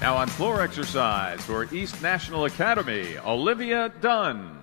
Now on floor exercise for East National Academy, Olivia Dunn.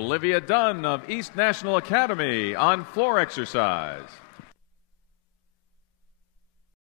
Olivia Dunn of East National Academy on floor exercise.